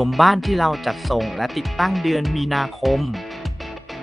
วมบ้านที่เราจัดส่งและติดตั้งเดือนมีนาคม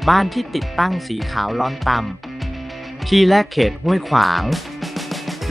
บ้านที่ติดตั้งสีขาวล้อนต่ำที่แรกเขตห้วยขวาง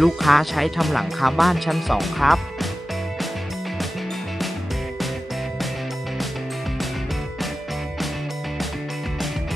ลูกค้าใช้ทำหลังคาบ้านชั้นสองครับ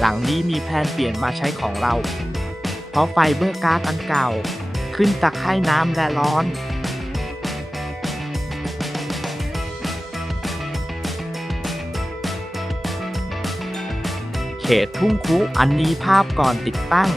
หลังนี้มีแผนเปลี่ยนมาใช้ของเรา เพราะไฟเบอร์การ์ดอันเก่า ขึ้นตะไคร่น้ำและร้อน ขตทุ่งคุ อันนี้ภาพก่อนติดตั้ง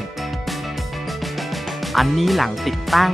อันนี้หลังติดตั้ง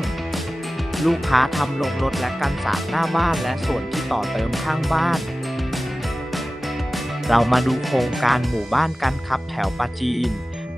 ลูกค้าทำลงรถและกันสาดหน้าบ้านและส่วนที่ต่อเติมข้างบ้าน เรามาดูโครงการหมู่บ้านกันครับแถวปาจีน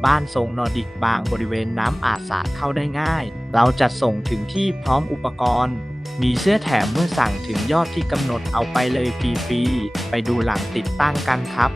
บ้านทรงนอร์ดิกบางบริเวณน้ำอาจสาดเข้าได้ง่าย เราจัดส่งถึงที่พร้อมอุปกรณ์ มีเสื้อแถมเมื่อสั่งถึงยอดที่กำหนดเอาไปเลยฟรีๆไปดูหลังติดตั้งกันครับ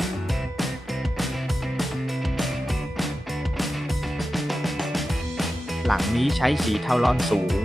หลังนี้ใช้สีเทาลอนสูง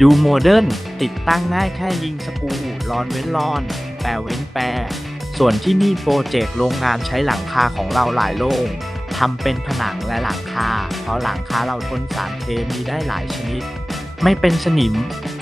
ดูโมเดิร์นติดตั้งง่ายแค่ยิงสกูรอนเว้นรอน แปรเว้นแปร ส่วนที่นี่โปรเจกต์โรงงานใช้หลังคาของเราหลายโรงทำเป็นผนังและหลังคา เพราะหลังคาเราทนสารเคมีได้หลายชนิด ไม่เป็นสนิม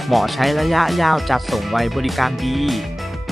หมอใช้ระยะยาวจัดส่งไวบริการดี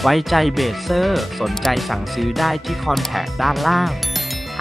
ไว้ใจเบสเซอร์ สนใจสั่งซื้อได้ที่คอนแทคด้านล่าง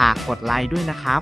หากกดไลค์ด้วยนะครับ